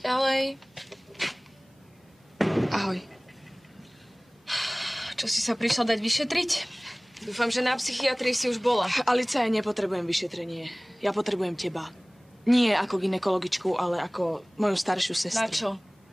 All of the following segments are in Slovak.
Ďalej. Ahoj. Čo si sa prišla dať vyšetriť? Dúfam, že na psychiatrii si už bola. Alice, ja nepotrebujem vyšetrenie. Ja potrebujem teba. Nie ako ginekologičku, ale ako moju staršiu sestru. Na čo?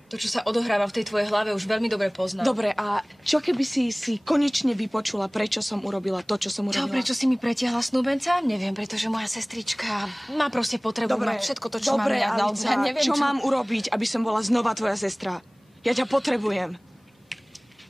To, čo sa odohráva v tej tvojej hlave, už veľmi dobre poznám. Dobre, a čo keby si si konečne vypočula, prečo som urobila to, čo som Čo, urobila? prečo si mi pretiahla snúbenca? Neviem, pretože moja sestrička má proste potrebu Dobre, mať všetko to, čo dobre, mám ja Alica, neviem, čo, mám urobiť, aby som bola znova tvoja sestra? Ja ťa potrebujem.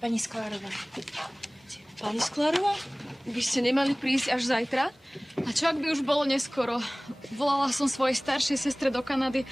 Pani Sklárová. Pani Sklárová? By ste nemali prísť až zajtra? A čo ak by už bolo neskoro? Volala som svojej staršej sestre do Kanady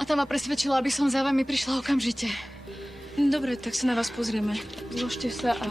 a tá ma presvedčila, aby som za vami prišla okamžite. Dobre, tak sa na vás pozrieme. Zložte sa a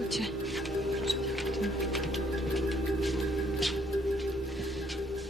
poďte.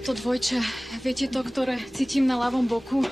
To dvojče, viete to, ktoré cítim na ľavom boku?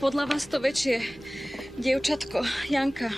Podľa vás to väčšie. Dievčatko, Janka.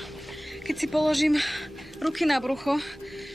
Keď si položím ruky na brucho,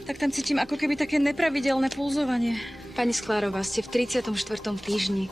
tak tam cítim ako keby také nepravidelné pulzovanie. Pani Sklárová, ste v 34. týždni.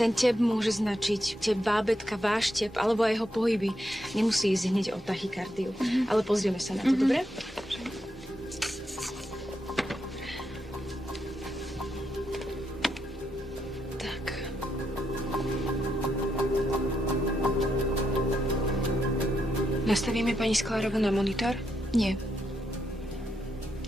Ten tep môže značiť tep bábetka, váš tep, alebo aj jeho pohyby. Nemusí ísť hneď o tachykardiu. Ale pozrieme sa na to, dobre? Tak. Nastavíme pani Sklárovu na monitor? Nie.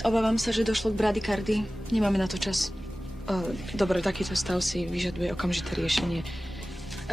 Obávam sa, že došlo k bradykardii. Nemáme na to čas. Uh, dobre, takýto stav si vyžaduje okamžité riešenie.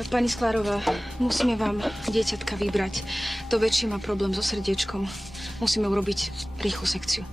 Pani Sklárová, musíme vám dieťatka vybrať. To väčšie má problém so srdiečkom. Musíme urobiť rýchlu sekciu.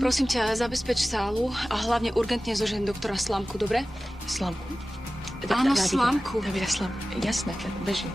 Prosím ťa, zabezpeč sálu a hlavne urgentne zožen doktora Slamku, dobre? Slamku? Áno, Davida, Slamku. Davida, Slam. Jasné, beží.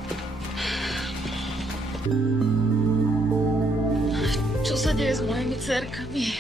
Čo sa deje s mojimi cerkami?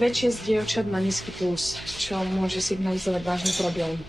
Väčšie z dievčat má nízky puls, čo môže signalizovať vážny problém.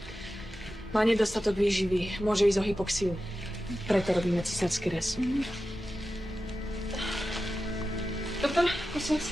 Má nedostatok výživy, môže ísť o hypoxiu. Preto robíme cisársky rez. Doktor, prosím vás.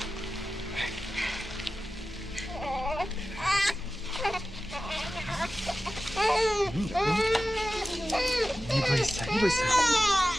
Neboj sa, neboj sa.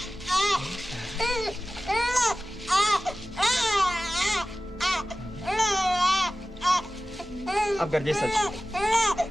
Abgar 10.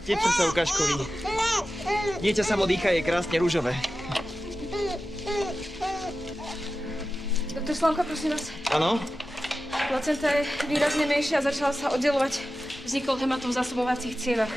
Tep srdca ukážkový. Dieťa samo dýcha, je krásne rúžové. Doktor Slamka, prosím vás. Áno? Placenta je výrazne menšia a začala sa oddelovať. Vznikol hematom v zásobovacích cievach.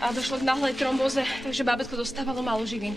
A došlo k náhlej trombóze, takže bábätko dostávalo málo živín.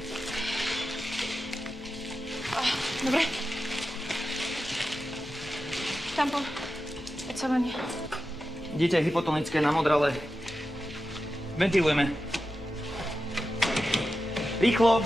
Dobre. Tampon. Odsávanie. Dieťa je hypotonické na modrale. Ventilujeme. Rýchlo.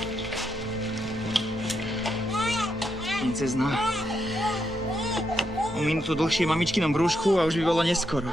Princezna. O minútu dlhšie mamičkinom brúšku a už by bolo neskoro.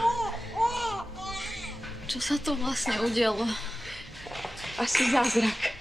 Čo sa to vlastne udialo? Asi zázrak.